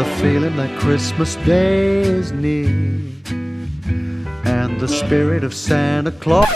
the feeling that Christmas Day is near and the spirit of Santa Claus.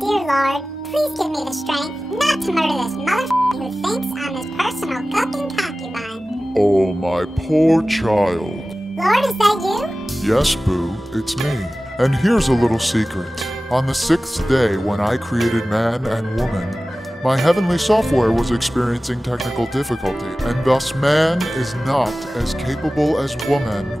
Dear Lord, please give me the strength not to murder this motherfucker who thinks I'm his personal cooking concubine. Oh, my poor child. Lord, is that you? Yes, Boo, it's me. And here's a little secret. On the sixth day, when I created man and woman, my heavenly software was experiencing technical difficulty, and thus man is not as capable as woman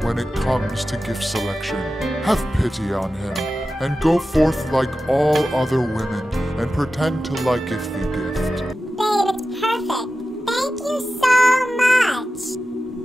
when it comes to gift selection. Have pity on him, and go forth like all other women, and pretend to like if the gift. Babe, it's perfect. Thank you so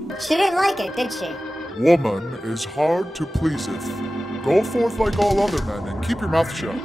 much. She didn't like it, did she? Woman is hard to pleaseth. Go forth like all other men, and keep your mouth shut.